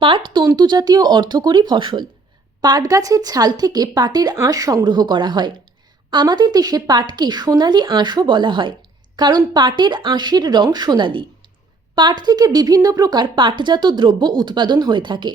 পাট তন্তুজাতীয় অর্থকরী ফসল। পাট গাছের ছাল থেকে পাটের আঁশ সংগ্রহ করা হয়। আমাদের দেশে পাটকে সোনালী আঁশও বলা হয়। কারণ পাটের আঁশের রং সোনালি। পাট থেকে বিভিন্ন প্রকার পাটজাত দ্রব্য উৎপাদন হয়ে থাকে।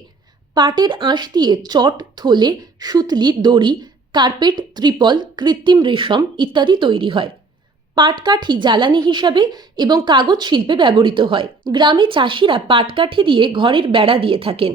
পাটের আঁশ দিয়ে চট, থলে, সুতলি, দড়ি, কার্পেট, ত্রিপল, কৃত্রিম রেশম ইত্যাদি তৈরি হয়। পাটকাঠি জ্বালানি হিসাবে এবং কাগজ শিল্পে ব্যবহৃত হয়। গ্রামে চাষিরা পাটকাঠি দিয়ে ঘরের বেড়া দিয়ে থাকেন।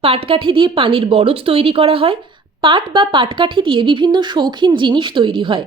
পাটকাঠি দিয়ে পানির বরজ তৈরি করা হয়। পাট বা পাটকাঠি দিয়ে বিভিন্ন শৌখিন জিনিস তৈরি হয়।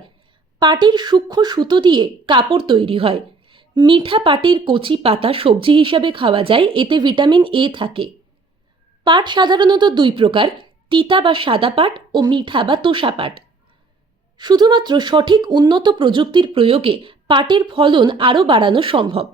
পাটের সূক্ষ্ম সুতো দিয়ে কাপড় তৈরি হয়। মিঠা পাটের কচি পাতা সবজি হিসাবে খাওয়া যায়, এতে ভিটামিন এ থাকে। পাট সাধারণত দুই প্রকার, তিতা বা সাদা পাট ও মিঠা বা তোষা পাট। শুধুমাত্র সঠিক উন্নত প্রযুক্তির প্রয়োগে পাটের ফলন আরও বাড়ানো সম্ভব।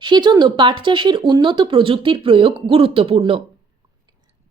সেজন্য পাট চাষের উন্নত প্রযুক্তির প্রয়োগ গুরুত্বপূর্ণ।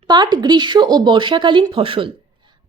পাট গ্রীষ্ম ও বর্ষাকালীন ফসল।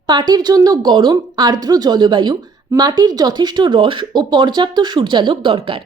পাটের জন্য গরম, আর্দ্র জলবায়ু মাটির যথেষ্ট রস ও পর্যাপ্ত সূর্যালোক দরকার।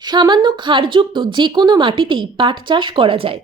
সামান্য ক্ষারযুক্ত যে কোনো মাটিতেই পাট চাষ করা যায়।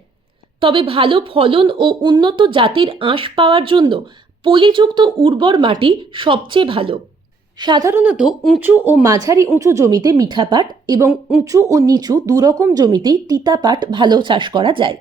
তবে ভালো ফলন ও উন্নত জাতের আঁশ পাওয়ার জন্য পলিযুক্ত উর্বর মাটি সবচেয়ে ভালো। সাধারণত উঁচু ও মাঝারি উঁচু জমিতে মিঠা পাট এবং উঁচু ও নিচু দুরকম জমিতেই তিতা পাট ভালো চাষ করা যায়।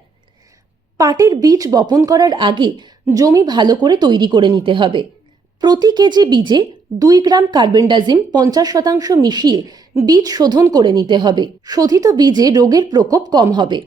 পাটের বীজ বপন করার আগে জমি ভালো করে তৈরি করে নিতে হবে। প্রতি কেজি বীজে দুই গ্রাম কার্বেন্ডাজিম পঞ্চাশ শতাংশ মিশিয়ে বীজ শোধন করে নিতে হবে। শোধিত বীজে রোগের প্রকোপ কম হবে।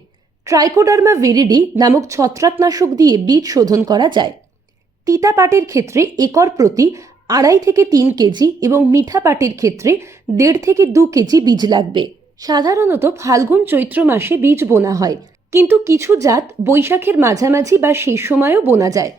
ট্রাইকোডার্মা ভেরিডি নামক ছত্রাকনাশক দিয়ে বীজ শোধন করা যায়। তিতা পাটের ক্ষেত্রে একর প্রতি আড়াই থেকে তিন কেজি এবং মিঠা পাটের ক্ষেত্রে দেড় থেকে দু কেজি বীজ লাগবে। সাধারণত ফাল্গুন চৈত্র মাসে বীজ বোনা হয়, কিন্তু কিছু জাত বৈশাখের মাঝামাঝি বা শেষ সময়েও বোনা যায়।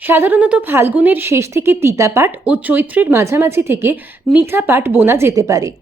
সাধারণত ফাল্গুনের শেষ থেকে তিতা পাট ও চৈত্রের মাঝামাঝি থেকে মিঠা পাট বোনা যেতে পারে।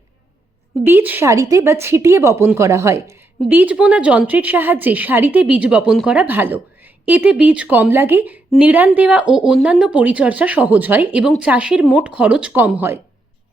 বীজ সারিতে বা ছিটিয়ে বপন করা হয়। বীজ বোনা যন্ত্রের সাহায্যে সারিতে বীজ বপন করা ভালো। এতে বীজ কম লাগে, নিড়ান দেওয়া ও অন্যান্য পরিচর্যা সহজ হয় এবং চাষের মোট খরচ কম হয়।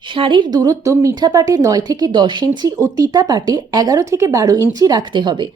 সারির দূরত্ব মিঠা পাটে নয় থেকে দশ ইঞ্চি ও তিতা পাটে এগারো থেকে বারো ইঞ্চি রাখতে হবে।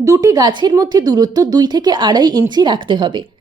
দুটি গাছের মধ্যে দূরত্ব দুই থেকে আড়াই ইঞ্চি রাখতে হবে।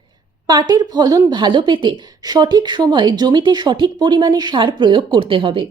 পাটের ফলন ভালো পেতে সঠিক সময়ে জমিতে সঠিক পরিমাণে সার প্রয়োগ করতে হবে।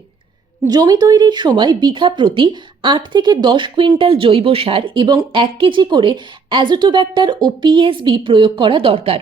জমি তৈরির সময় বিঘা প্রতি আট থেকে দশ কুইন্টাল জৈব সার এবং এক কেজি করে অ্যাজোটোব্যাক্টার ও পিএসবি প্রয়োগ করা দরকার।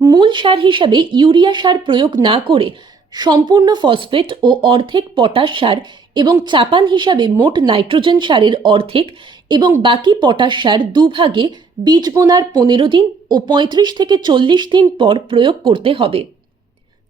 মূল সার হিসাবে ইউরিয়া সার প্রয়োগ না করে সম্পূর্ণ ফসফেট ও অর্ধেক পটাশ সার এবং চাপান হিসাবে মোট নাইট্রোজেন সারের অর্ধেক এবং বাকি পটাশ সার দুভাগে বীজ বোনার পনেরো দিন ও পঁয়ত্রিশ থেকে চল্লিশ দিন পর প্রয়োগ করতে হবে।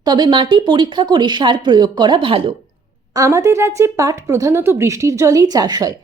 তবে মাটি পরীক্ষা করে সার প্রয়োগ করা ভালো। আমাদের রাজ্যে পাট প্রধানত বৃষ্টির জলেই চাষ হয়।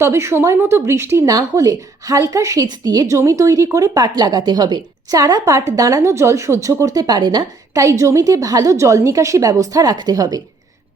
তবে সময় মতো বৃষ্টি না হলে হালকা সেচ দিয়ে জমি তৈরি করে পাট লাগাতে হবে। চারা পাট দাঁড়ানো জল সহ্য করতে পারে না, তাই জমিতে ভালো জল নিকাশি ব্যবস্থা রাখতে হবে।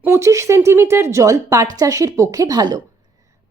পঁচিশ সেন্টিমিটার জল পাট চাষের পক্ষে ভালো।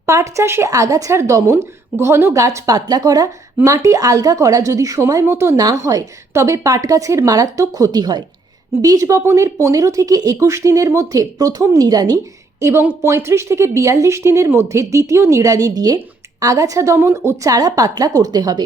পাট চাষে আগাছার দমন, ঘন গাছ পাতলা করা, মাটি আলগা করা যদি সময় মতো না হয়, তবে পাট গাছের মারাত্মক ক্ষতি হয়। বীজ বপনের পনেরো থেকে একুশ দিনের মধ্যে প্রথম নিড়ানি এবং পঁয়ত্রিশ থেকে বিয়াল্লিশ দিনের মধ্যে দ্বিতীয় নিড়ানি দিয়ে আগাছা দমন ও চারা পাতলা করতে হবে।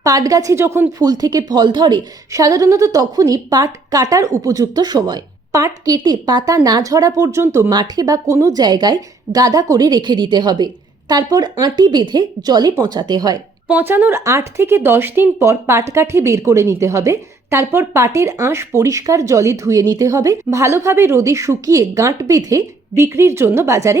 পাট গাছে যখন ফুল থেকে ফল ধরে, সাধারণত তখনই পাট কাটার উপযুক্ত সময়। পাট কেটে পাতা না ঝরা পর্যন্ত মাঠে বা কোনো জায়গায় গাদা করে রেখে দিতে হবে। তারপর আঁটি বেঁধে জলে পচাতে হয়। পচানোর আট থেকে দশ দিন পর পাট কাঠি বের করে নিতে হবে। তারপর পাটের আঁশ পরিষ্কার জলে ধুয়ে নিতে হবে। ভালোভাবে রোদে শুকিয়ে গাঁট বেঁধে বিক্রির জন্য বাজারে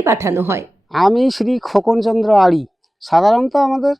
পাঠানো হয়। আমি শ্রী খোকনচন্দ্র আড়ি। সাধারণত আমাদের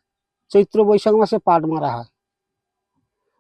চৈত্র বৈশাখ মাসে পাট মারা হয়।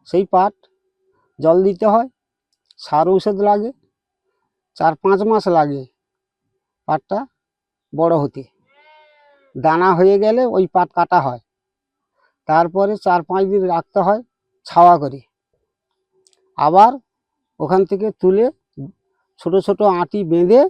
সেই পাট জল দিতে হয়, সার ঔষধ লাগে চার পাঁচ মাস লাগে পাটটা বড় হতে। দানা হয়ে গেলে ওই পাট কাটা হয়। তারপরে চার পাঁচ দিন রাখতে হয় ছাওয়া করে। আবার ওখান থেকে তুলে ছোট ছোট আঁটি বেঁধে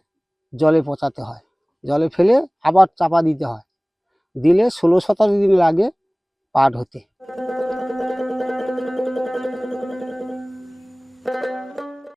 জলে পচাতে হয়। জলে ফেলে আবার চাপা দিতে হয়। দিলে ষোলো সতেরো দিন লাগে পাট হতে।